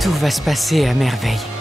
Tout va se passer à merveille.